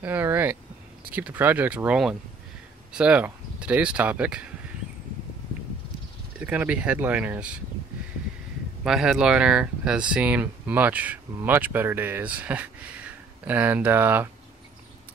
All right, let's keep the projects rolling. So, today's topic is going to be headliners. My headliner has seen much, much better days, and uh,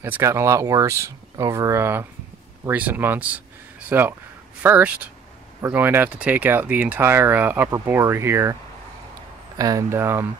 it's gotten a lot worse over uh, recent months. So, first, we're going to have to take out the entire uh, upper board here, and um,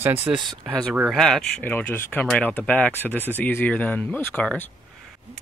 since this has a rear hatch, it'll just come right out the back, so this is easier than most cars.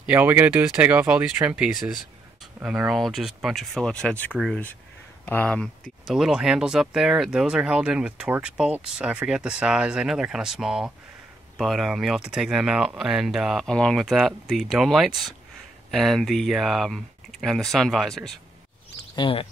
Yeah, all we gotta do is take off all these trim pieces, and they're all just a bunch of Phillips head screws. Um, the, little handles up there, those are held in with Torx bolts. I forget the size, I know they're kind of small, but um, you'll have to take them out, and uh, along with that, the dome lights and the, um, and the sun visors. Alright,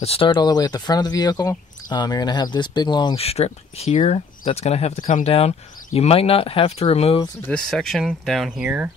let's start all the way at the front of the vehicle. Um, you're going to have this big long strip here that's going to have to come down. You might not have to remove this section down here,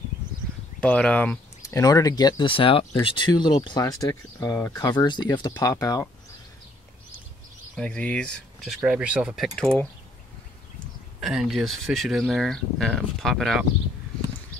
but um, in order to get this out, there's two little plastic uh, covers that you have to pop out, like these. Just grab yourself a pick tool and just fish it in there and pop it out.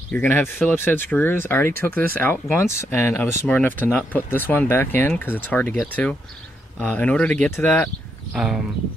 You're gonna have Phillips head screws. I already took this out once and I was smart enough to not put this one back in because it's hard to get to. Uh, in order to get to that, um,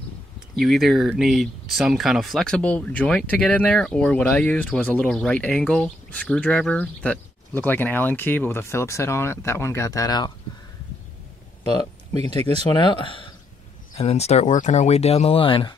you either need some kind of flexible joint to get in there, or what I used was a little right angle screwdriver that looked like an Allen key but with a Phillips head on it. That one got that out. But we can take this one out and then start working our way down the line.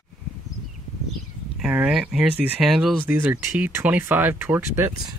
Alright, here's these handles. These are T25 Torx bits.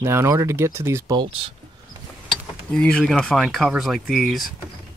Now in order to get to these bolts, you're usually to find covers like these.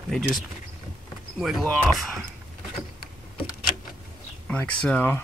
They just wiggle off like so.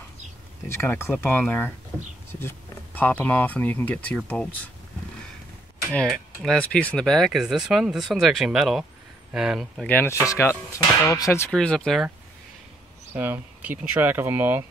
They just kind of clip on there. So just pop them off and you can get to your bolts. Alright, last piece in the back is this one. This one's actually metal. And again, it's just got some Phillips head screws up there. So, keeping track of them all.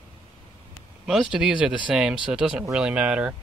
Most of these are the same, so it doesn't really matter.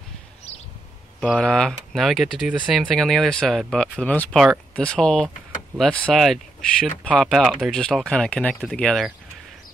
But uh, now we get to do the same thing on the other side. But for the most part, this whole left side should pop out. They're just all kind of connected together.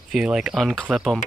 If you like unclip them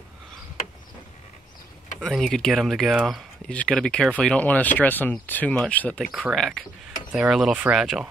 then you could get them to go. You just got to be careful. You don't want to stress them too much that they crack. They are a little fragile.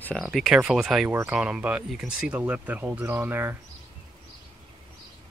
So be careful with how you work on them, but you can see the lip that holds it on there.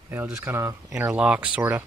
They'll just kind of interlock, sort of.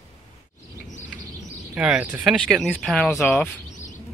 Alright, to finish getting these panels off,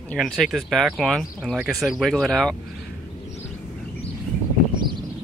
you're going to take this back one, and like I said, wiggle it out.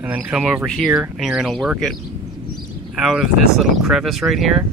And then come over here, and you're going to work it out of this little crevice right here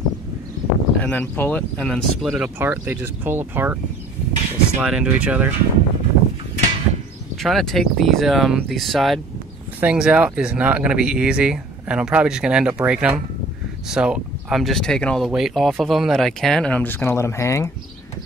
and then pull it and then split it apart. They just pull apart, They'll slide into each other. Trying to take these um, these side things out is not going to be easy, and I'm probably just going to end up breaking them. So I'm just taking all the weight off of them that I can, and I'm just going to let them hang.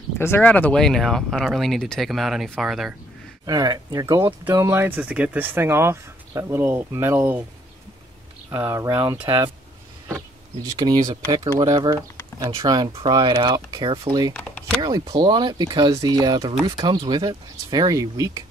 Because they're out of the way now, I don't really need to take them out any farther. Alright, your goal with the dome lights is to get this thing off, that little metal uh, round tab. You're just going to use a pick or whatever, and try and pry it out carefully. You can't really pull on it because the, uh, the roof comes with it. It's very weak.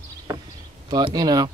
But, you know,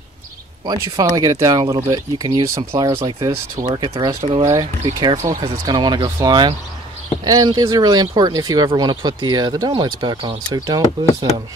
once you finally get it down a little bit, you can use some pliers like this to work it the rest of the way. Be careful because it's going to want to go flying. And these are really important if you ever want to put the, uh, the dome lights back on, so don't lose them.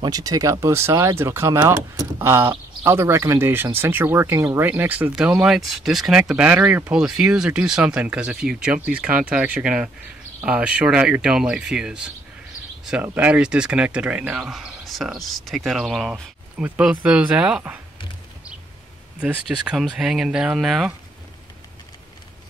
Once you take out both sides, it'll come out. Uh, other recommendations, since you're working right next to the dome lights, disconnect the battery or pull the fuse or do something, because if you jump these contacts, you're to uh, short out your dome light fuse. So, battery's disconnected right now, so let's take that other one off. With both those out, this just comes hanging down now.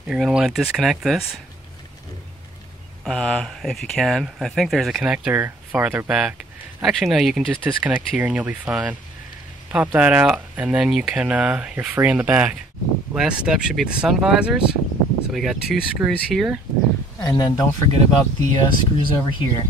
You're want to disconnect this, uh, if you can. I think there's a connector farther back. Actually, no, you can just disconnect here and you'll be fine pop that out and then you can uh, you're free in the back. Last step should be the sun visors. So we got two screws here and then don't forget about the uh, screws over here.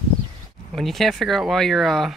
When you can't figure out why your uh,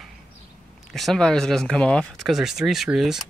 your sun visor doesn't come off it's because there's three screws.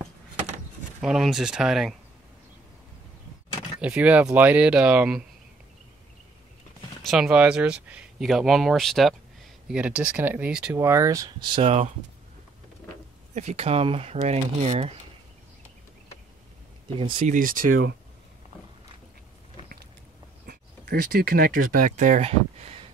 One of them's just hiding. If you have lighted um, sun visors you got one more step. You got to disconnect these two wires so if you come right in here, you can see these two. There's two connectors back there.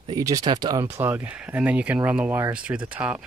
that you just have to unplug and then you can run the wires through the top.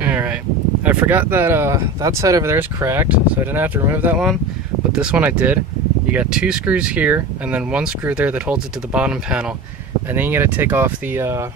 Alright, I forgot that uh, that side over there is cracked, so I didn't have to remove that one, but this one I did. You got two screws here and then one screw there that holds it to the bottom panel. And then you gotta take off the, uh,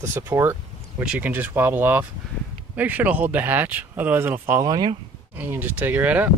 the support, which you can just wobble off. Make sure to hold the hatch, otherwise it'll fall on you. And you can just take it right out.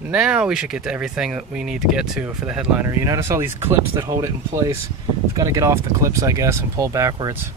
Now we should get to everything that we need to get to for the headliner. You notice all these clips that hold it in place. It's got to get off the clips, I guess, and pull backwards.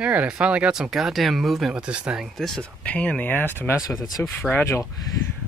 Alright, I finally got some goddamn movement with this thing. This is a pain in the ass to mess with. It's so fragile.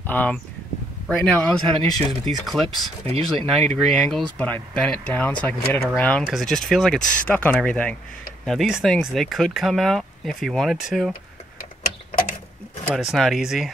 Um, right now, I was having issues with these clips. They're usually at 90 degree angles, but I bent it down so I can get it around because it just feels like it's stuck on everything. Now, these things, they could come out if you wanted to, but it's not easy.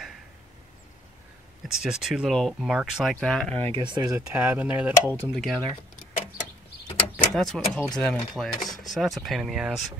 It's just two little marks like that, and I guess there's a tab in there that holds them together. That's what holds them in place. So that's a pain in the ass.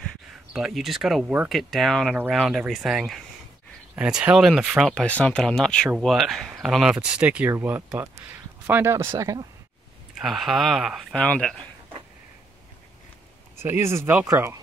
But you just gotta work it down and around everything. And it's held in the front by something, I'm not sure what. I don't know if it's sticky or what, but I'll find out in a second. Aha, found it. So it uses Velcro.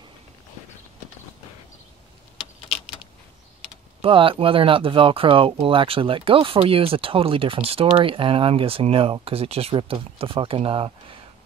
But whether or not the Velcro will actually let go for you is a totally different story, and I'm guessing no, because it just ripped the, the fucking uh,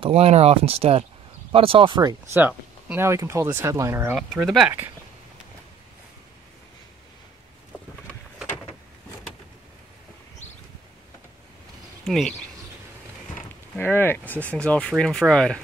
the liner off instead. But it's all free. So, now we can pull this headliner out through the back. Neat. Alright, so this thing's all freedom fried.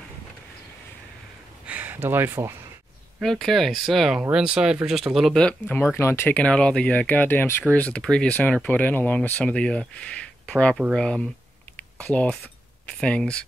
Delightful. Okay, so we're inside for just a little bit. I'm working on taking out all the uh, goddamn screws that the previous owner put in, along with some of the uh, proper um, cloth things.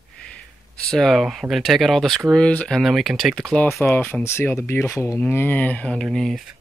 So we're going to take out all the screws, and then we can take the cloth off and see all the beautiful underneath.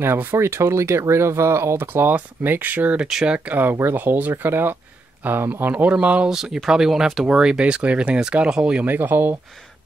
Now, before you totally get rid of uh, all the cloth, make sure to check uh, where the holes are cut out. Um, on older models, you probably won't have to worry. Basically, everything that's got a hole, you'll make a hole.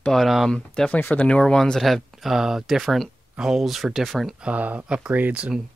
But um, definitely for the newer ones that have uh, different holes for different uh, upgrades and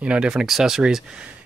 you know different accessories,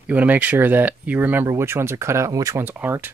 you want to make sure that you remember which ones are cut out and which ones aren't.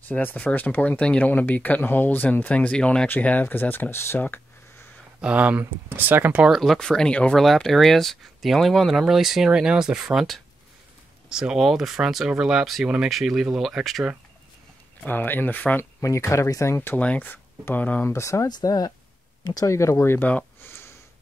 So that's the first important thing. You don't want to be cutting holes in things that you don't actually have because that's going to suck. Um, second part, look for any overlapped areas. The only one that I'm really seeing right now is the front. So all the fronts overlap, so you want to make sure you leave a little extra uh, in the front when you cut everything to length. But um, besides that, that's all you got to worry about.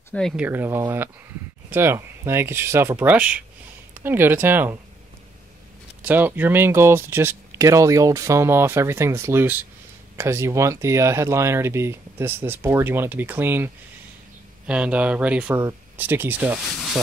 So now you can get rid of all that. So now you get yourself a brush and go to town. So your main goal is to just get all the old foam off, everything that's loose, because you want the uh, headliner to be this this board. You want it to be clean and uh, ready for sticky stuff. So.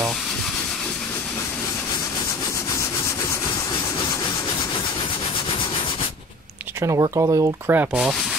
Just trying to work all the old crap off.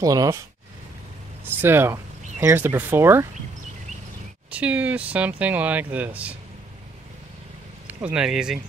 Simple enough. So, here's the before to something like this. Wasn't that easy?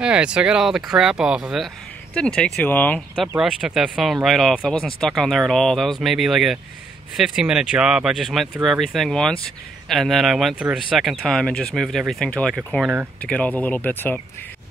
Alright, so I got all the crap off of it. Didn't take too long. That brush took that foam right off. That wasn't stuck on there at all. That was maybe like a 15 minute job. I just went through everything once and then I went through it a second time and just moved everything to like a corner to get all the little bits up.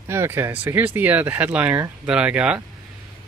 Okay, so here's the uh, the headliner that I got.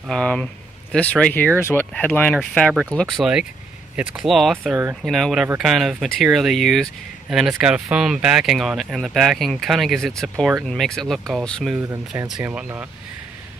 Um, this right here is what headliner fabric looks like. It's cloth or, you know, whatever kind of material they use, and then it's got a foam backing on it, and the backing kind of gives it support and makes it look all smooth and fancy and whatnot.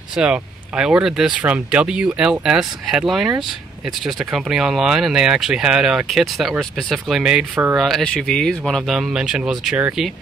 So, I ordered this from WLS Headliners. It's just a company online, and they actually had uh, kits that were specifically made for uh, SUVs. One of them mentioned was a Cherokee.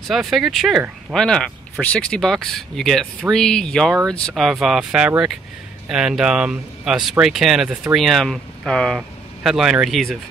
So I figured, sure, why not? For 60 bucks, you get three yards of uh, fabric and um, a spray can of the 3M uh, headliner adhesive.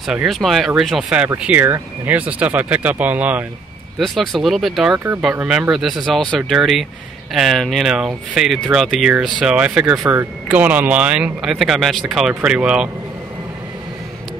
So here's my original fabric here, and here's the stuff I picked up online. This looks a little bit darker, but remember this is also dirty and, you know, faded throughout the years, so I figure for going online, I think I matched the color pretty well.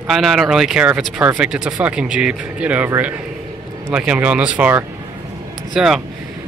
And I don't really care if it's perfect, it's a fucking Jeep. Get over it. Lucky I'm going this far. So,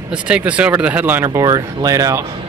let's take this over to the headliner board, lay it out.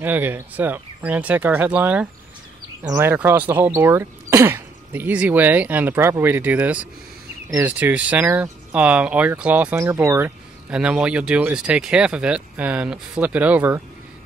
Okay, so we're going to take our headliner and lay it across the whole board. the easy way and the proper way to do this is to center uh, all your cloth on your board, and then what you'll do is take half of it and flip it over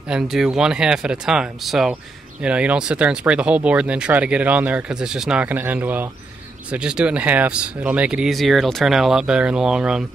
and do one half at a time. So, you know, you don't sit there and spray the whole board and then try to get it on there because it's just not going to end well. So just do it in halves. It'll make it easier. It'll turn out a lot better in the long run.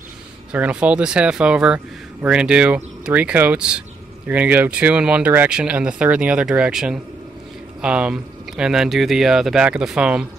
So we're going to fold this half over. We're going to do three coats. You're going to go two in one direction and the third in the other direction. Um, and then do the, uh, the back of the foam.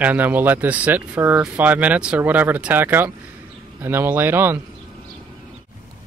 And then we'll let this sit for five minutes or whatever to tack up. And then we'll lay it on.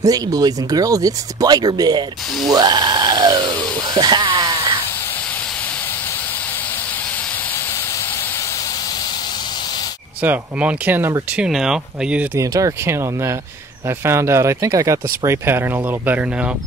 Hey, boys and girls, it's Spider-Man. Whoa! So I'm on can number two now. I used the entire can on that. I found out, I think I got the spray pattern a little better now.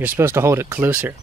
You're supposed to hold it closer.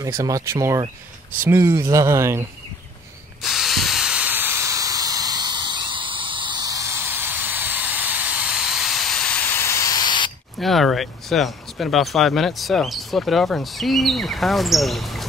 Makes a much more smooth line. Alright, so it's been about five minutes, so let's flip it over and see how it goes.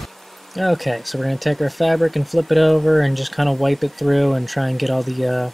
Okay, so we're going to take our fabric and flip it over and just kind of wipe it through and try and get all the uh,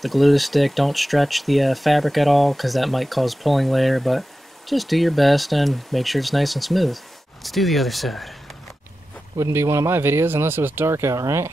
the glue to stick. Don't stretch the uh, fabric at all because that might cause pulling later, but just do your best and make sure it's nice and smooth. Let's do the other side. Wouldn't be one of my videos unless it was dark out, right?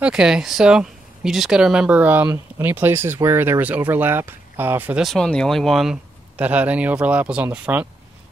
Okay, so you just got to remember um, any places where there was overlap. Uh, for this one, the only one that had any overlap was on the front.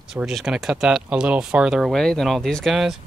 So we're just going to cut that a little farther away than all these guys.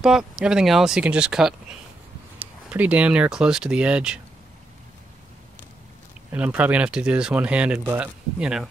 But everything else you can just cut pretty damn near close to the edge. And I'm probably going to have to do this one-handed, but, you know.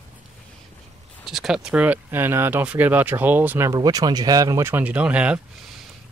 Just cut through it, and uh, don't forget about your holes. Remember which ones you have and which ones you don't have.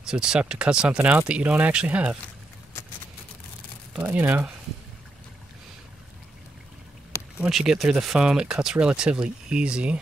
So it'd suck to cut something out that you don't actually have. But, you know, once you get through the foam, it cuts relatively easy.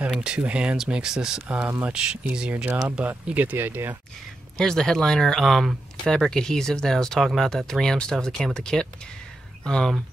Having two hands makes this a much easier job, but you get the idea. Here's the headliner um, fabric adhesive that I was talking about, that 3M stuff that came with the kit. Um,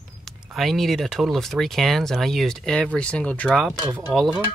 I needed a total of three cans, and I used every single drop of all of them.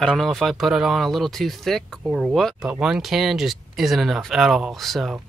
I don't know if I put it on a little too thick or what, but one can just isn't enough at all. So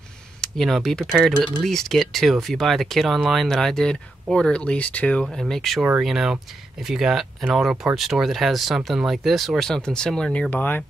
you know, be prepared to at least get two. If you buy the kit online that I did, order at least two and make sure, you know, if you got an auto parts store that has something like this or something similar nearby,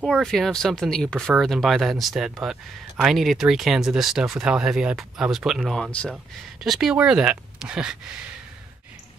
or if you have something that you prefer, then buy that instead. But I needed three cans of this stuff with how heavy I, I was putting it on, so just be aware of that.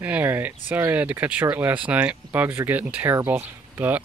Alright, sorry I had to cut short last night. Bugs were getting terrible, but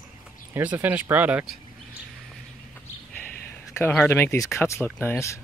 here's the finished product. It's kind of hard to make these cuts look nice.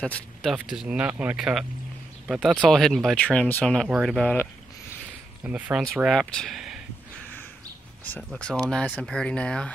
That stuff does not want to cut. But that's all hidden by trim, so I'm not worried about it. And the front's wrapped. So it looks all nice and pretty now.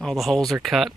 All the holes are cut.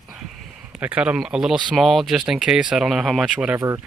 I cut them a little small just in case. I don't know how much whatever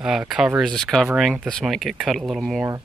uh, covers is covering. This might get cut a little more.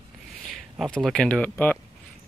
I'll have to look into it, but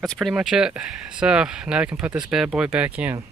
that's pretty much it. So now I can put this bad boy back in.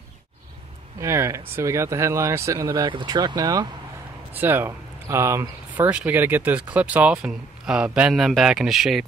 Alright, so we got the headliner sitting in the back of the truck now. So, um, first we got to get those clips off and uh, bend them back into shape.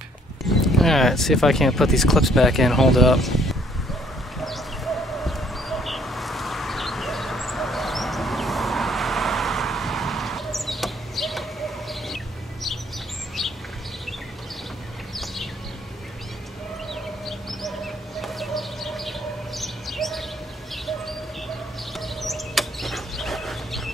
Alright, see if I can't put these clips back in, hold it up.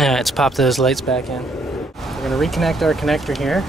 Yeah, let's pop those lights back in. We're to reconnect our connector here.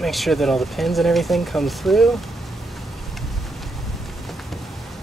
Make sure that all the pins and everything come through.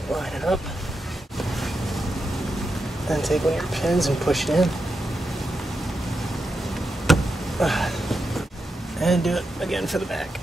Line it up. Then take one of your pins and push it in. Ah. And do it again for the back.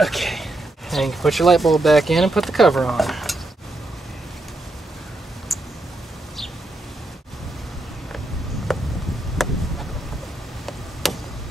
Okay. And you can put your light bulb back in and put the cover on.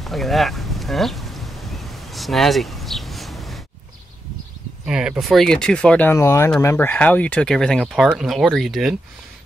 Look at that, huh? Snazzy. Alright, before you get too far down the line, remember how you took everything apart in the order you did.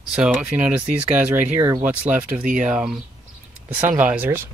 So if you notice these guys right here are what's left of the, um, the sun visors.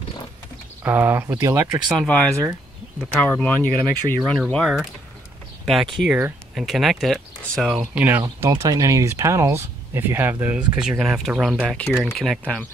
Uh, with the electric sun visor, the powered one, you gotta make sure you run your wire back here and connect it. So, you know, don't tighten any of these panels if you have those because you're gonna have to run back here and connect them.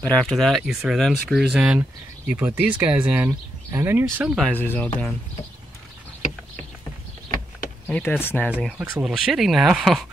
But after that, you throw them screws in, you put these guys in, and then your sun visor's all done. Ain't that snazzy? Looks a little shitty now,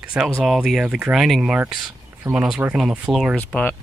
because that was all the uh, the grinding marks from when I was working on the floors, but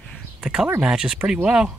the color matches pretty well.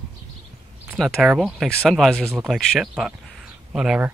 It's not terrible. Makes sun visors look like shit, but whatever.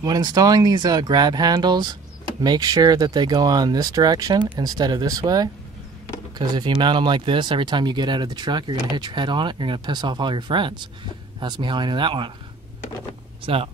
When installing these uh, grab handles, make sure that they go on this direction instead of this way. Because if you mount them like this, every time you get out of the truck, you're going to hit your head on it. You're going to piss off all your friends. Ask me how I know that one. So,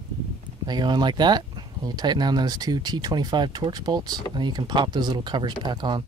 they go in like that. And you tighten down those two T25 Torx bolts, and you can pop those little covers back on.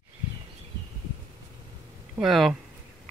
Well,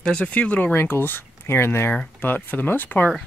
there's a few little wrinkles here and there, but for the most part,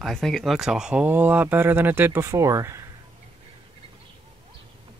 I think it looks a whole lot better than it did before.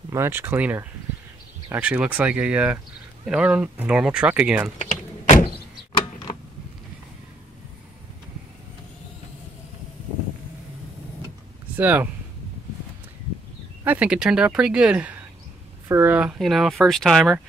Much cleaner. Actually looks like a, uh, you know, normal truck again. So, I think it turned out pretty good for, uh, you know, a first timer.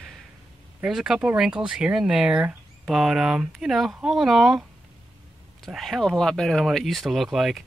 There's a couple wrinkles here and there, but, um, you know, all in all, it's a hell of a lot better than what it used to look like.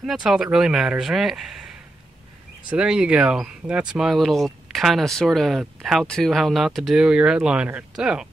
And that's all that really matters, right? So there you go. That's my little kind of sort of how to, how not to do your headliner. So,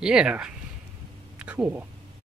yeah, cool.